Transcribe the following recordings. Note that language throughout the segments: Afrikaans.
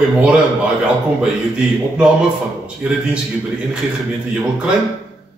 Goeiemôre en baie welkom by hierdie opname van ons erediens hier by die NG Gemeente Heuwelkruin.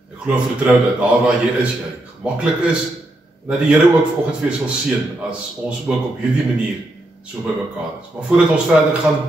Ek glo vertrou dat daar waar jy is, jy gemaklik is en dat die Here ook vanoggend vir jou sal seën as ons ook op hierdie manier so by mekaar is. Maar voordat ons verder gaan,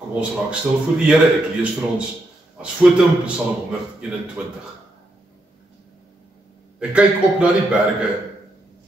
kom ons raak stil voor die Here. Ek lees vir ons as fotum Psalm 121. Ek kyk op na die berge.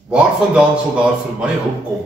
Waarvandaan sal daar vir my hulp kom?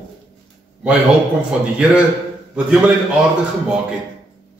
My hulp kom van die Here wat hemel en aarde gemaak het.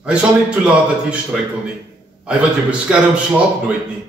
Hy sal nie toelaat dat jy struikel nie. Hy wat jou beskerm slaap nooit nie.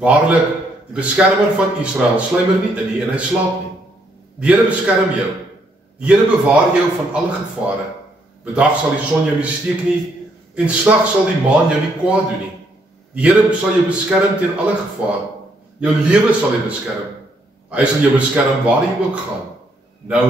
Waarlik, die beskermer van Israel slymer nie in nie en hy slaap nie. Die Here beskerm jou. Die Here bewaar jou van alle gevare. Bedag sal die son jou nie steek nie en slag sal die maan jou nie kwaad doen nie. Die Here sal jou beskerm teen alle gevaar. Jou lewe sal hy beskerm. Hy sal jou beskerm waar jy ook gaan, nou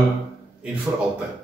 en vir altyd.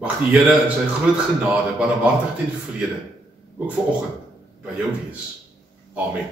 Mag die Here in sy groot genade, barmhartigheid en vrede ook vir oggend by jou wees. Amen.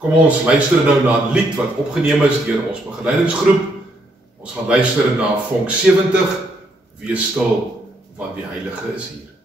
Kom ons luister nou na 'n lied wat opgeneem is deur ons begeleidingsgroep. Ons gaan luister na Vonk 70 Wees stil want die Heilige is hier.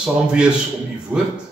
Saam wees om u woord.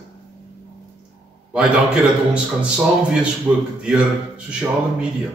Baie dankie dat ons kan saam wees ook deur sosiale media.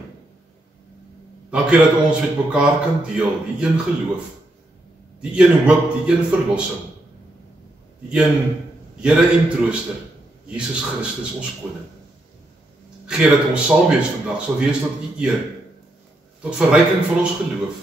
Dankie dat ons met mekaar kan deel die een geloof, die een hoop, die een verlossing. Die een Here en Trooster, Jesus Christus ons koning. Geer dat ons saam wees vandag sal wees tot u eer, tot verryking van ons geloof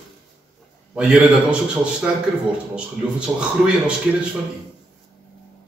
Maar Here dat ons ook sal sterker word in ons geloof en sal groei in ons kennis van U.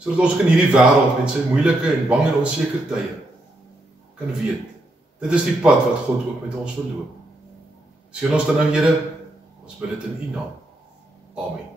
Sodat ons in hierdie wêreld met sy moeilike en bang en onseker tye kan weet dit is die pad wat God ook met ons wil loop. Seën ons dan nou Here, ons bid dit in U naam. Amen.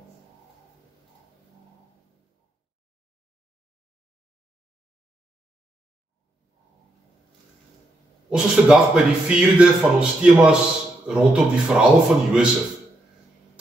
Ons is vandag by die 4de van ons temas rondom die verhaal van Josef.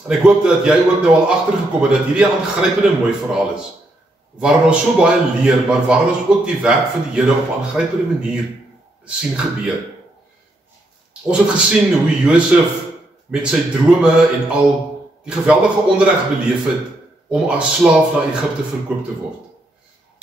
En ek hoop dat jy ook nou al agtergekom het dat hierdie 'n aangrypende mooi verhaal is. Waarin ons so baie leer, maar waarin ons ook die werk van die Here op 'n aangrypende manier sien gebeur. Ons het gesien hoe Josef met sy drome en al die geweldige onreg beleef het om as slaaf na Egipte verkoop te word.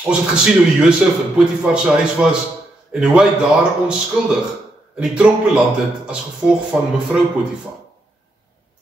Ons het gesien hoe Josef in Potifar se huis was en hoe hy daar onskuldig in die tronk beland het as gevolg van mevrou Potifar.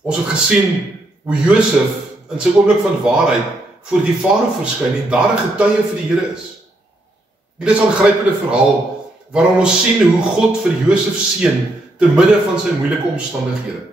Ons het gesien hoe Josef in sy oomblik van waarheid voor die Farao verskyn en daar 'n getuie vir die Here is. Dit is 'n aangrypende verhaal waarin ons sien hoe God vir Josef seën te midde van sy moeilike omstandighede.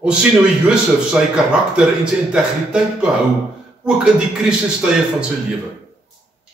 Ons sien hoe Josef sy karakter en sy integriteit behou ook in die krisistye van sy lewe.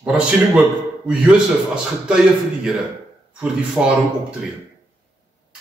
Maar ons sien ook hoe Josef as getuie vir die Here voor die Farao optree.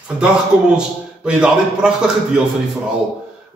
Vandag kom ons by daardie pragtige deel van die verhaal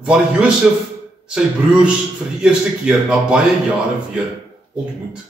waar Josef sy broers vir die eerste keer na baie jare weer ontmoet.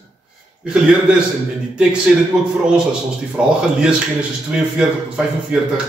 Die geleerdes en en die teks sê dit ook vir ons as ons die verhaal gelees Genesis 42 tot 45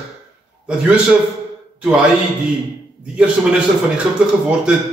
dat Josef toe hy die die eerste minister van Egipte geword het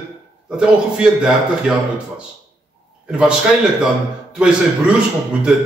dat hy ongeveer 30 jaar oud was. En waarskynlik dan toe hy sy broers ontmoet het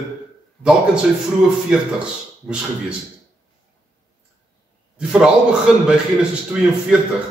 dalk in sy vroeë 40's moes gewees het. Die verhaal begin by Genesis 42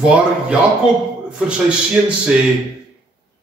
waar Jakob vir sy seun sê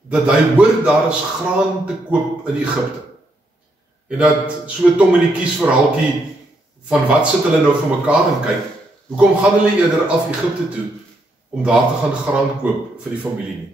dat hy hoor daar is graan te koop in Egipte. En dat so tong in die kies verhaaltjie van wat sit hulle nou vir mekaar en kyk. Hoekom gaan hulle eerder af Egipte toe om daar te gaan graan koop vir die familie nie?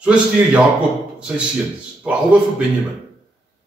So stuur Jakob sy seuns, behalwe vir Benjamin,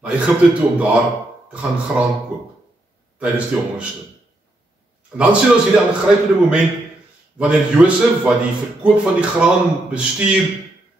na Egipte toe om daar te gaan graan koop tydens die hongersnood. En dan sien ons hierdie aangrypende moment wanneer Josef wat die verkoop van die graan bestuur,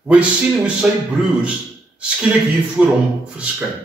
hoe hy sien hoe sy broers skielik hier voor hom verskyn.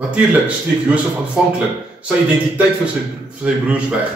Natuurlik steek Josef aanvanklik sy identiteit vir sy vir sy broers weg.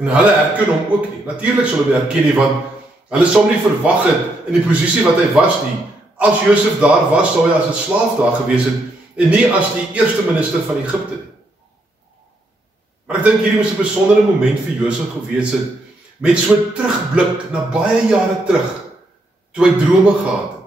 En hulle erken hom ook nie. Natuurlik sal hulle erken nie want hulle sou nie verwag het in die posisie wat hy was nie. As Josef daar was, sou hy as 'n slaaf daar gewees het en nie as die eerste minister van Egipte nie. Maar ek dink hierdie was 'n besondere moment vir Josef gewees het met so 'n terugblik na baie jare terug toe hy drome gehad het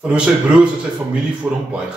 van hoe sy broers en sy familie voor hom buig.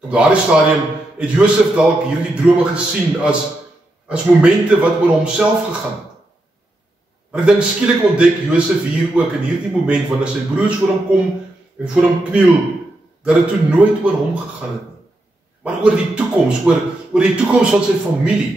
Op daardie stadium het Josef dalk hierdie drome gesien as as momente wat oor homself gegaan het. Maar ek dink skielik ontdek Josef hier ook in hierdie moment wanneer sy broers voor hom kom en voor hom kniel dat dit toe nooit oor hom gegaan het nie. Maar oor die toekoms, oor oor die toekoms van sy familie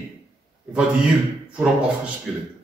wat hier voor hom afgespeel het.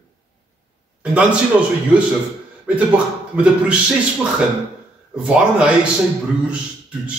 En dan sien ons hoe Josef met 'n met 'n proses begin waarin hy sy broers toets.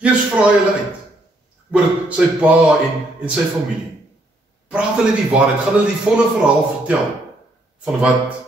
Eers vra hy hulle uit oor sy pa en en sy familie. Praat hulle die waarheid, gaan hulle die volle verhaal vertel van wat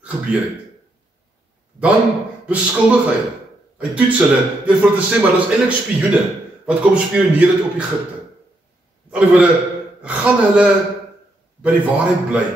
gebeur het. Dan beskuldig hy hulle. Hy toets hulle deur vir hulle te sê maar dit is eintlik spioene wat kom spioneer het op Egipte. Met ander woorde gaan hulle by die waarheid bly.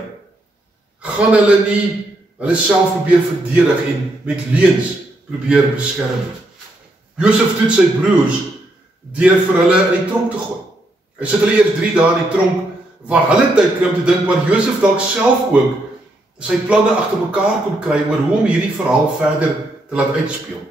Gaan hulle nie hulle self probeer verdedig en met leuns probeer beskerm nie. Josef toets sy broers deur vir hulle in die tronk te gooi. Hy sit hulle eers 3 dae in die tronk waar hulle tyd kry om te dink maar Josef dalk self ook sy planne agter mekaar kon kry oor hoe om hierdie verhaal verder te laat uitspeel.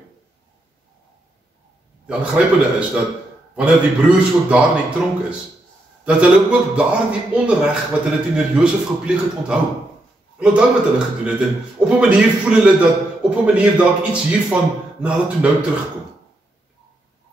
Die aangrypende is dat wanneer die broers ook daar in die tronk is, dat hulle ook daardie onreg wat hulle teenoor Josef gepleeg het onthou. Hulle onthou wat hulle gedoen het en op 'n manier voel hulle dat op 'n manier dalk iets hiervan na hulle toe nou terugkom.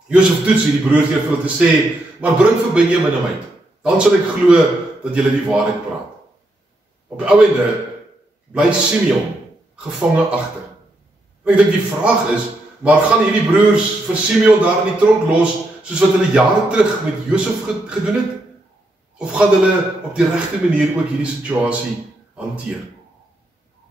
Josef toets hierdie broers deur vir hulle te sê, "Maar bring vir Benjamin na my. Dan sal ek glo dat julle die waarheid praat." Op die ou ende bly Simeon gevange agter. Ek dink die vraag is, maar gaan hierdie broers vir Simeon daar in die tronk los soos wat hulle jare terug met Josef gedoen het? Of gaan hulle op die regte manier ook hierdie situasie hanteer?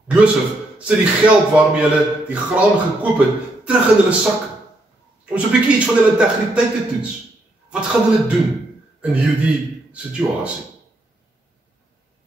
Josef sit die geld waarmee hulle die graan gekoop het terug in hulle sak. Om so 'n bietjie iets van hulle integriteit te toets. Wat gaan hulle doen in hierdie situasie?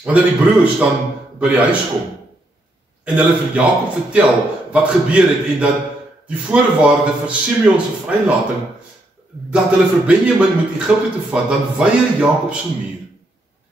Wanneer die broers dan by die huis kom en hulle vir Jakob vertel wat gebeur het en dat die voorwaarde vir Simeon se vrylating dat hulle vir Benjamin moet Egipte toe vat, dan weier Jakob se muur.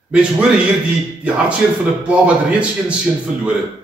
Mense hoor hier die die hartseer van 'n pa wat reeds een seun verloor het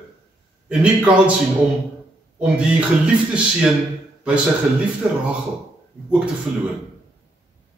en nie kan sien om om die geliefde seun by sy geliefde Rachel ook te verloor.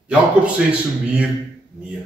Jakob sê so muur nee.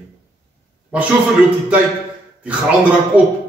Maar so verloop die tyd, die graan raak op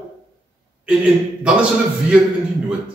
En en dan is hulle weer in die nood.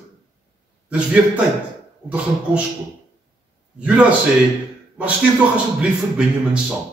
Dis weer tyd om te gaan kos koop. Judas sê, "Maar stuur tog asseblief vir Benjamin saam."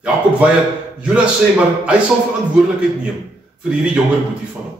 Jakob weier. Judas sê, "Maar hy sal verantwoordelikheid neem vir hierdie jonger boetie van hom."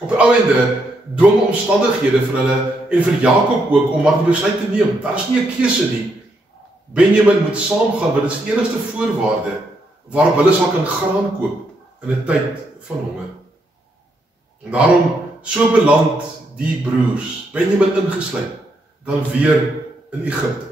Op die ou ende dwing omstandighede vir hulle en vir Jakob ook om maar die besluit te neem. Daar's nie 'n keuse nie. Benjamin moet saamgaan want dit is die enigste voorwaarde waarop hulle sal kan graan koop in 'n tyd van honger. En daarom so beland die broers, Benjamin ingesluit, dan weer in Egipte.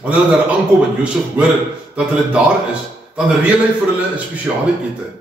Wanneer hulle daar aankom en Josef hoor dat hulle daar is, dan reël hy vir hulle 'n spesiale ete.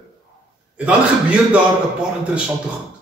En dan gebeur daar 'n paar interessante goed.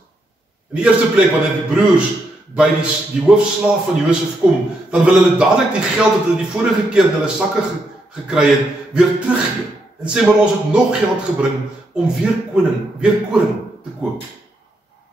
In die eerste plek wanneer die broers by die die hoofslaaf van Josef kom, dan wil hulle dadelik die geld wat hulle die vorige keer in hulle sakke ge, gekry het, weer teruggee. En sê maar ons het nog geld gebring om weer koning, weer koring te koop.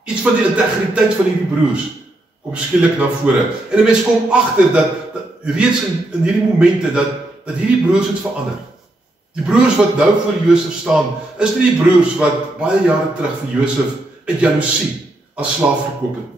Iets van die integriteit van hierdie broers kom skielik na vore. En 'n mens kom agter dat, dat reeds in in hierdie momente dat dat hierdie broers het verander. Die broers wat nou voor Josef staan, is nie die broers wat baie jare terug vir Josef uit jaloesie as slaaf verkoop het.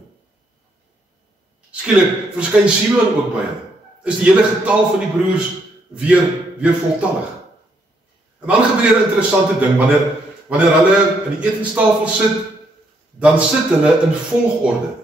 Skielik verskyn Simeon ook by hulle. Is die hele getal van die broers weer weer voltallig. En dan gebeur 'n interessante ding wanneer wanneer hulle aan die etenstafel sit, dan sit hulle in volgorde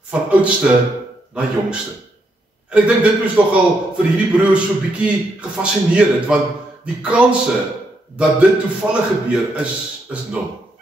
van oudste na jongste. En ek dink dit moes nogal vir hierdie broers so bietjie gefassineer het want die kanse dat dit toevallig gebeur is is nul.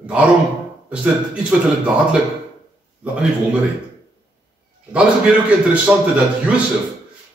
En daarom is dit iets wat hulle dadelik aan die wonder het. En dan gebeur ook 'n interessante dat Josef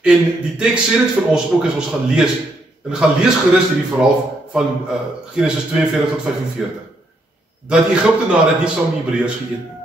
en die teks sê dit vir ons ook as ons gaan lees en gaan lees gerus hierdie verhaal van uh, Genesis 42 tot 45 dat Egiptenare nie saam met Hebreërs geëet nie.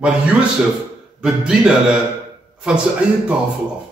Maar Josef bedien hulle van sy eie tafel af.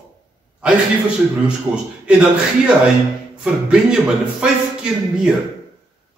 Hy gee vir sy broers kos en dan gee hy vir Benjamin 5 keer meer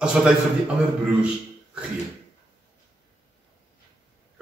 as wat hy vir die ander broers gee.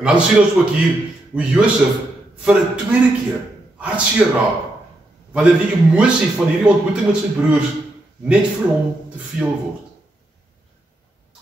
En dan sien ons ook hier hoe Josef vir 'n tweede keer hartseer raak wanneer die emosie van hierdie ontmoeting met sy broers net vir hom te veel word.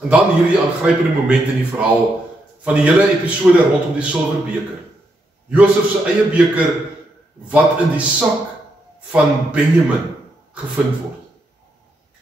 En dan hierdie aangrypende moment in die verhaal van die hele episode rondom die silwerbeker. Josef se eie beker wat in die sak van Benjamin gevind word.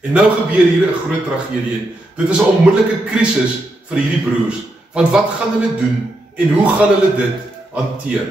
En nou gebeur hier 'n groot tragedie. Dit is 'n onmiddellike krisis vir hierdie broers. Want wat gaan hulle doen en hoe gaan hulle dit hanteer?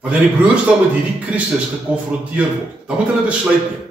Wanneer die broers dan met hierdie krisis gekonfronteer word, dan moet hulle besluit neem.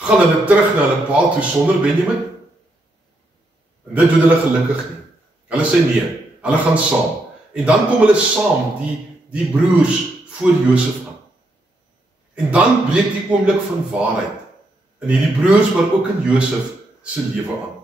Gaan hulle terug na hulle pa toe sonder Benjamin? En dit doen hulle gelukkig nie. Hulle sê nee, hulle gaan saam. En dan kom hulle saam die die broers voor Josef aan. En dan breek die oomblik van waarheid in hierdie broers maar ook in Josef se lewe aan.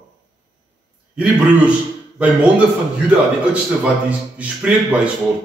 Hierdie broers by monde van Juda, die oudste wat die die spreekbuis word,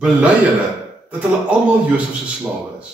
bely hulle dat hulle almal Josef se slawe is.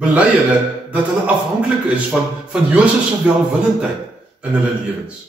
Bely hulle dat hulle afhanklik is van van Josef se welwillendheid in hulle lewens.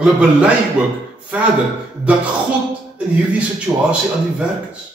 Hulle bely ook verder dat God in hierdie situasie aan die werk is.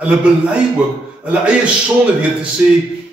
Hulle bely ook hulle eie sonde deur te sê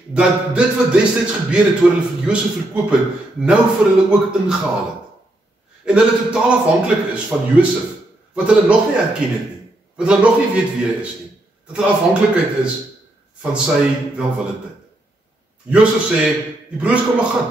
dat dit wat destyds gebeur het toe hulle vir Josef verkoop het, nou vir hulle ook ingehaal het. En hulle totaal afhanklik is van Josef wat hulle nog nie erken het nie wat hulle nog nie weet wie hy is nie. Dat hulle afhanklikheid is van sy welwillendheid. Josef sê, die broers kom maar gaan.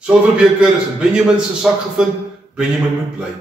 Silverbeker is in Benjamin se sak gevind, Benjamin moet bly.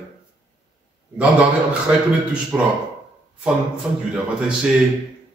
En dan daardie aangrypende toespraak van van Juda wat hy sê,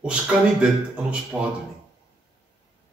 ons kan nie dit aan ons pa doen nie.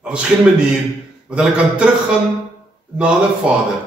Daar is geen manier wat hulle kan teruggaan na hulle vader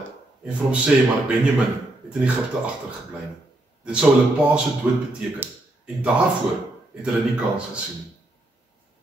en vir hom sê maar Benjamin het in Egipte agtergebly nie. Dit sou hulle pa se dood beteken. En daarvoor het hulle nie kans gesien nie.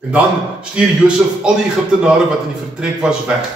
En dan stuur Josef al die Egiptenare wat in die vertrek was weg.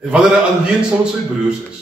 En wanneer hy alleen saam met sy broers is,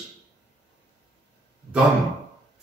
dan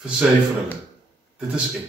versê hy vir hulle: "Dit is ek.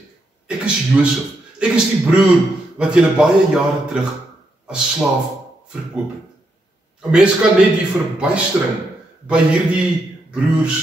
Ek is Josef. Ek is die broer wat julle baie jare terug as slaaf verkoop het." 'n Mens kan net die verbuistering by hierdie broers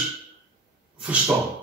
verstaan.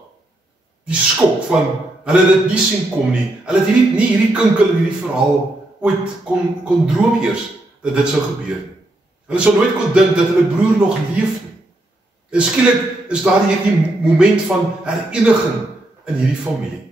Die skok van Hulle het dit nie sien kom nie. Hulle het hierdie nie hierdie kinkel in hierdie verhaal ooit kon kon droom eers dat dit sou gebeur nie. Hulle sou nooit kon dink dat hulle broer nog leef nie. En skielik is daar hierdie moment van hereniging in hierdie familie.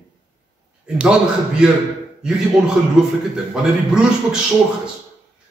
En dan gebeur hierdie ongelooflike ding wanneer die broers ook sorg is.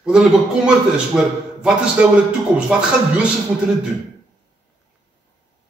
Wanneer hulle bekommerd is oor wat is nou hulle toekoms? Wat gaan Josef met hulle doen?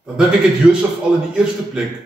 Dan dink ek het Josef al in die eerste plek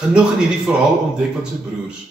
genoeg in hierdie verhaal ontdek van sy broers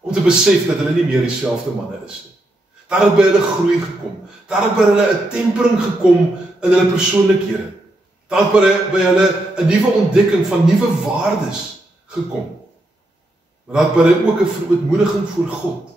om te besef dat hulle nie meer dieselfde manne is nie. Daar het by hulle groei gekom. Daar het by hulle 'n tempering gekom in hulle persoonlikhede. Daar het by, by hulle 'n nuwe ontdekking van nuwe waardes gekom. Maar daar het by hulle ook 'n verootmoediging voor God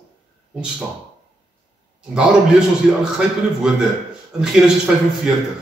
ontstaan. En daarom lees ons hier aangrypende woorde in Genesis 45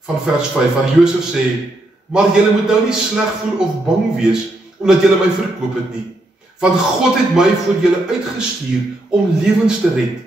van vers 5 waar Josef sê: "Maar julle moet nou nie sleg voel of bang wees omdat julle my verkoop het nie, want God het my vir julle uitgestuur om lewens te red."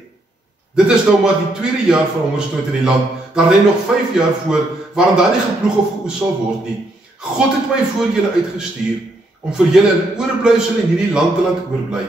Dit is nou maar die tweede jaar van hongersnood in die land. Daar lê nog 5 jaar voor waarin daar nie geploeg of geoes sal word nie. God het my voor julle uitgestuur om vir julle 'n oorblyfsel in hierdie land te laat oorbly,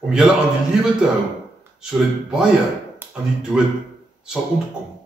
om julle aan die lewe te hou sodat baie aan die dood sal ontkom.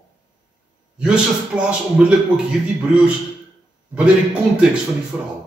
Josef plaas onmiddellik ook hierdie broers binne die konteks van die verhaal.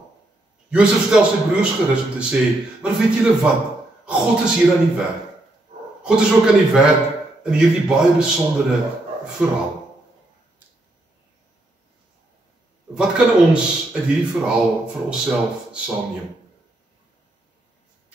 Josef stel sy broers gerus om te sê, "Maar weet julle wat? God is hier aan die werk. God is ook aan die werk in hierdie baie besondere verhaal. Wat kan ons uit hierdie verhaal vir onsself saamneem?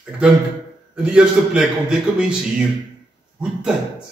Ek dink in die eerste plek ontdek 'n mens hier hoe tyd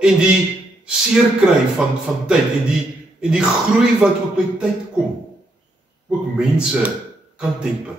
en die seer kry van van tyd en die en die groei wat ook by tyd kom ook mense kan temper.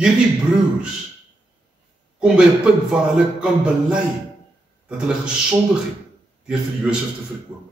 Hierdie broers kom by 'n punt waar hulle kan bely dat hulle gesondig het deur vir Josef te verkoop.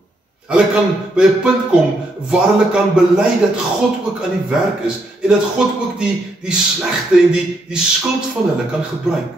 Hulle kan by 'n punt kom waar hulle kan bely dat God ook aan die werk is en dat God ook die die slegte en die die skuld van hulle kan gebruik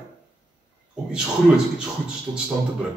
om iets groots, iets goeds tot stand te bring.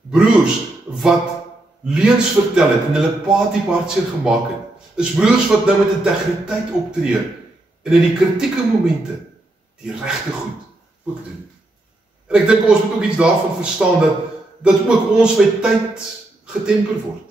Broers wat leuns vertel het en hulle pa die hartseer gemaak het, is broers wat nou met integriteit optree en in die kritieke momente die regte goed ook doen. En ek dink ons moet ook iets daarvan verstaan dat dat ook ons met tyd getemper word.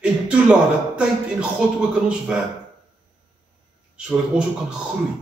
En toelaat dat tyd en God ook in ons werk sodat ons ook kan groei.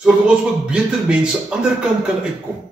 Sodat ons ook beter mense ander kant kan uitkom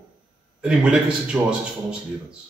in die moeilike situasies van ons lewens.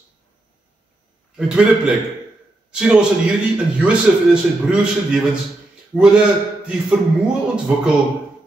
In tweede plek sien ons in hierdie in Josef en in sy broers se lewens hoe hulle die vermoë ontwikkel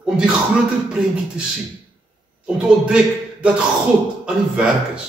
om die groter prentjie te sien. Om te ontdek dat God aan die werk is.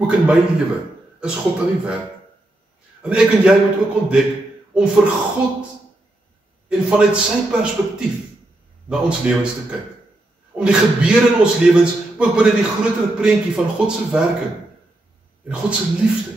Ook in my lewe is God aan die werk. En ek en jy moet ook ontdek om vir God en vanuit sy perspektief na ons lewens te kyk. Om die gebeure in ons lewens ook binne die groter prentjie van God se werking en God se liefde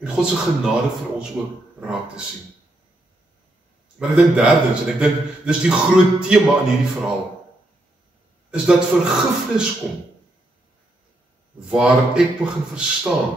en God se genade vir ons ook raak te sien. Maar ek dink derdens en ek dink dis die groot tema in hierdie verhaal is dat vergifnis kom waar ek begin verstaan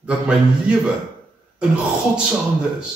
dat my lewe in God se hande is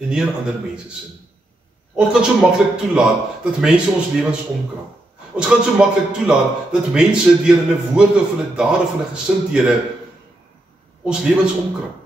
en nie in ander mense se nie. Ons kan so maklik toelaat dat mense ons lewens omkrap. Ons gaan so maklik toelaat dat mense deur hulle woorde of hulle dade of hulle gesindhede ons lewens omkrap.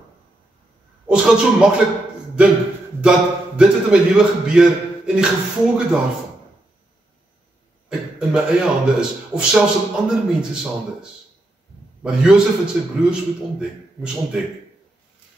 Ons gaan so maklik dink dat dit wat in my lewe gebeur en die gevolge daarvan in my eie hande is of selfs in ander mense se hande is. Maar Josef en sy broers moet ontdek, moes ontdek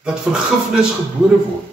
dat vergifnis gebore word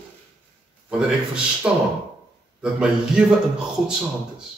wanneer ek verstaan dat my lewe in God se hand is.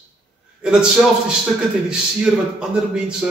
En dat selfs die stukke en die seer wat ander mense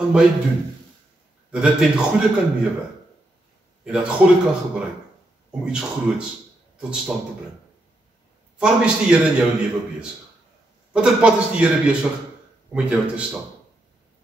aan my doen, dat dit ten goeie kan meewerk en dat God dit kan gebruik om iets groots tot stand te bring. Waar is die Here in jou lewe besig? Watter pad is die Here besig om met jou te stap?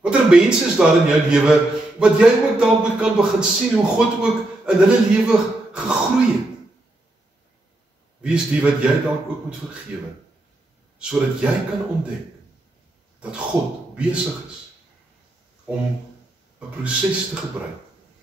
Watter mense is daar in jou lewe wat jy ook dalk kan begin sien hoe God ook in hulle lewe gegroei het? Wie is die wat jy dalk ook moet vergewe sodat jy kan ontdek dat God besig is om 'n proses te gebruik,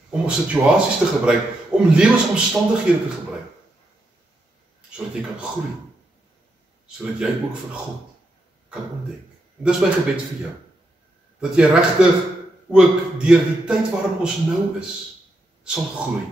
om ons situasies te gebruik, om lewensomstandighede te gebruik sodat jy kan groei, sodat jy ook vir God kan ontdek. En dis my gebed vir jou dat jy regtig ook deur die tyd waarin ons nou is sal groei.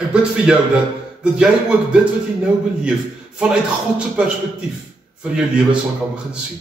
Ek bid vir jou dat dat jy ook dit wat jy nou beleef vanuit God se perspektief vir jou lewe sal kan begin sien.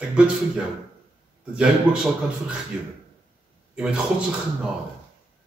Ek bid vir jou dat jy ook sal kan vergewe en met God se genade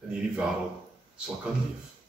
in hierdie wêreld sal kan leef.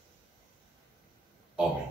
Amen.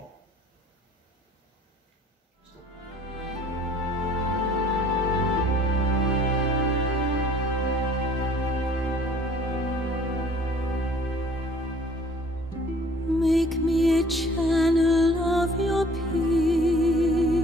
Make me a channel of your peace.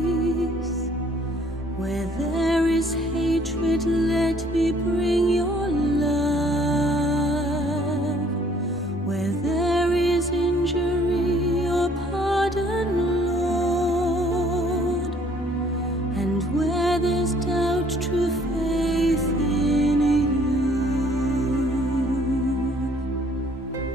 Where there is hatred, let me bring your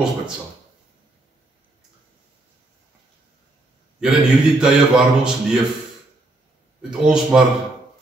Kom ons bid saam. Here in hierdie tye waarin ons leef, het ons maar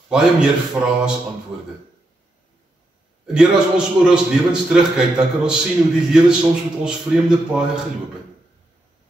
baie meer vrae as antwoorde. En Here as ons oor ons lewens terugkyk, dan kan ons sien hoe die lewe soms met ons vreemde paaie geloop het.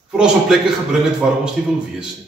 Vir ons op plekke gebring het waar ons nie wil wees nie.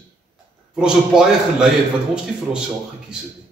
Vir ons op paaie gelei het wat ons nie vir onsself gekies het nie.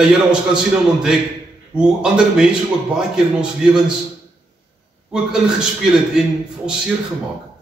Ja Here, ons kan sien en ontdek hoe ander mense ook baie keer in ons lewens ook ingespeel het en vir ons seer gemaak het.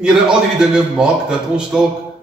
En Here, al hierdie dinge maak dat ons dalk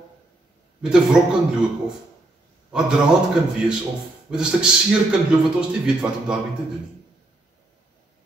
met 'n wrok kan loop of adraand kan wees of met 'n stuk seer kan loop wat ons nie weet wat om daarmee te doen nie.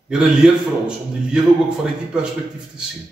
Here leer vir ons om die lewe ook vanuit U perspektief te sien.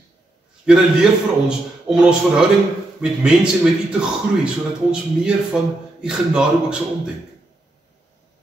Here leer vir ons om in ons verhouding met mense en met U te groei sodat ons meer van U genade ook sal ontdek.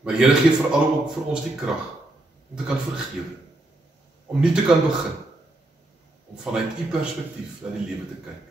Maar Here gee veral ook vir ons die krag om te kan vergewe. Om nie te kan begin om vanuit U perspektief na die lewe te kyk.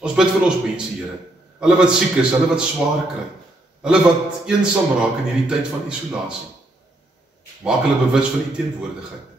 Ons bid vir ons mense, Here. Hulle wat siek is, hulle wat swaar kry, hulle wat eensaam raak in hierdie tyd van isolasie. Maak hulle bewus van U teenwoordigheid.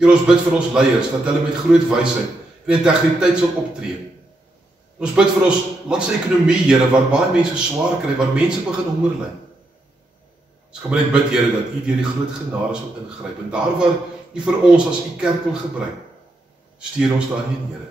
Here ons bid vir ons leiers dat hulle met groot wysheid en integriteit sal optree. Ons bid vir ons land se ekonomie, Here, waar baie mense swaar kry, waar mense begin honger ly. Ons maar net bid, Here, dat U deur die groot genade sal ingryp en daar waar U vir ons as U kerk wil gebruik, stuur ons daarheen, Here.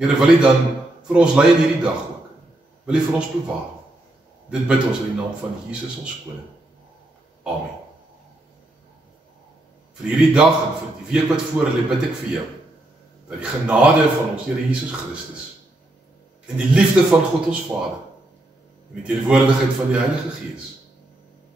Here, wil U dan vir ons lei in hierdie dag ook. Wil U vir ons bewaar. Dit bid ons in die naam van Jesus ons koning. Amen. Vir hierdie dag en vir die week wat voor lê, bid ek vir jou dat die genade van ons Here Jesus Christus en die liefde van God ons Vader en die teenwoordigheid van die Heilige Gees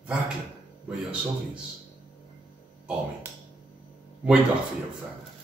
werklik by jou sal wees. Amen. Mooi dag vir jou verder.